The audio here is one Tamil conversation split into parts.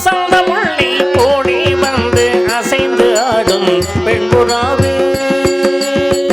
வசந்தமுள்ளி கோடி வந்து அசைந்து ஆடும் பெண்புறாவே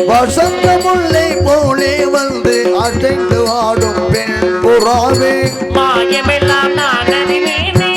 வசந்த முல்லை போலே வந்து அசைந்து ஆடும் பெண் புறாவே. மாயமெல்லாம் நான் அறிவேனே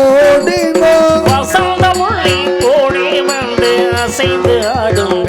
ஓடி வா வசந்தமுள்ளி கோடி வந்து அசைந்து ஆடும்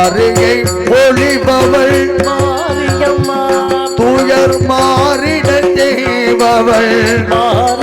மாறிகை ஒளிபவள். மாரியம்மா துயர் மாறிட செய்பவள். மாரியம்மா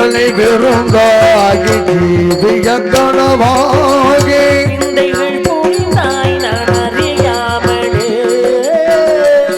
செந்தனை பெருங்காகி ஜீவிய கனவாகி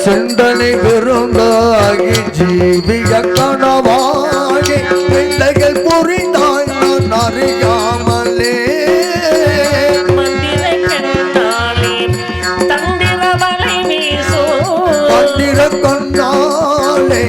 செந்தனை பெருங்காகி ஜீவிய கனவாகி பிள்ளைகள் புரிந்தாய் நான் அறியாமலே. மந்திர கண்ணாலே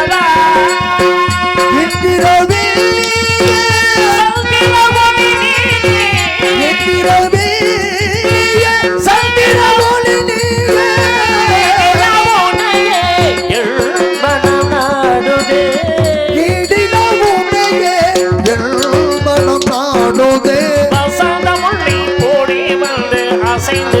என் மனம் வசந்த வசந்தமுள்ளி கோடி வந்து அசைந்து